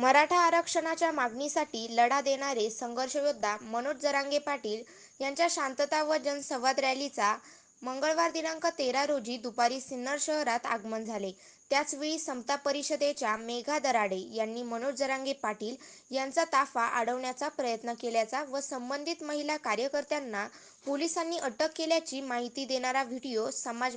मराठा आरक्षणाच्या मागणीसाठी लढा देणारे संघर्षयोद्धा मनोज जरांगे पाटील यांच्या शांतता व जनसंवाद रॅलीचा मंगळवार दिनांक तेरा रोजी दुपारी सिन्नर शहरात आगमन झाले. त्याचवेळी समता परिषदेच्या मेघा दराडे यांनी मनोज जरांगे पाटील यांचा ताफा अडवण्याचा प्रयत्न केल्याचा व संबंधित महिला कार्यकर्त्यांना पोलिसांनी अटक केल्याची माहिती देणारा व्हिडिओ समाज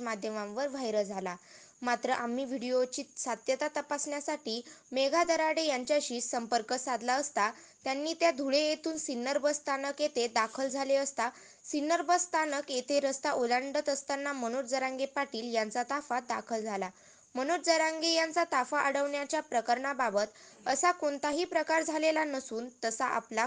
माध्यमांवर व्हायरल झाला. मात्र आम्ही व्हिडिओची सत्यता तपासण्यासाठी मेघा दराडे यांच्याशी संपर्क साधला असता त्यांनी त्या धुळे येथून सिन्नर बस स्थानक येथे दाखल झाले असता सिन्नर बस स्थानक येथे रस्ता ओलांडत असताना मनोज जरांगे पाटील यांचा ताफा दाखल झाला. मनोज जरांगे यांचा ताफा अडवण्याच्या प्रकरणाबाबत असा कोणताही प्रकार झालेला नसून तसा आपला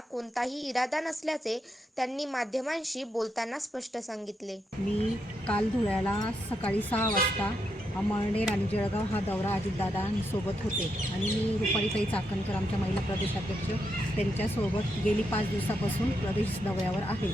कोणताही इरादा नसल्याचे त्यांनी माध्यमांशी बोलताना स्पष्ट सांगितले. मी काल धुळ्याला सकाळी सहा वाजता अमळनेर आणि जळगाव हा दौरा अजितदादांसोबत होते. आणि मी रुपारीताई चाकणकर आमच्या महिला प्रदेशाध्यक्ष त्यांच्यासोबत गेली पाच दिवसापासून प्रदेश दौऱ्यावर आहे.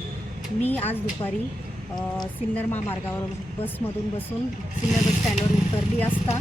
मी आज दुपारी सिन्नर महामार्गावर बसमधून बसून सिन्नर बस स्टँडवर उतरली असता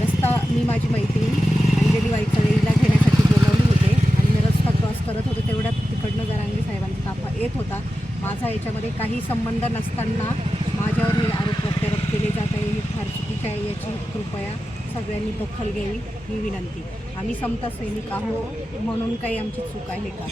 रस्ता मी माझी मैत्रीण अंजली वाईकडेला घेण्यासाठी बोलावली होते. आणि मी रस्ता क्रॉस करत होते तेवढ्यात तिकडनं जरांगी साहेबांचा ताफा येत होता. माझा याच्यामध्ये काही संबंध नसताना माझ्यावर हे आरोप प्रत्यारोप केले जात आहे हे फार चुकीचे आहे याची कृपया सगळ्यांनी दखल घ्यावी ही विनंती. आम्ही समता सैनिक आहो म्हणून काही आमची चूक आहे का?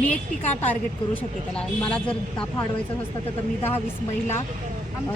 मी एकटी का टार्गेट करू शकते त्याला? आणि मला जर ताफा अडवायचा असता तर मी दहा वीस महिला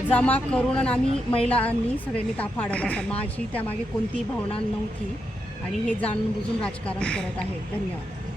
जमा करून आणि आम्ही महिलांनी सगळ्यांनी ताफा अडवला असता माझी त्यामागे कोणतीही भावना नव्हती आणि हे जाणून बुजून राजकारण करत आहे. धन्यवाद.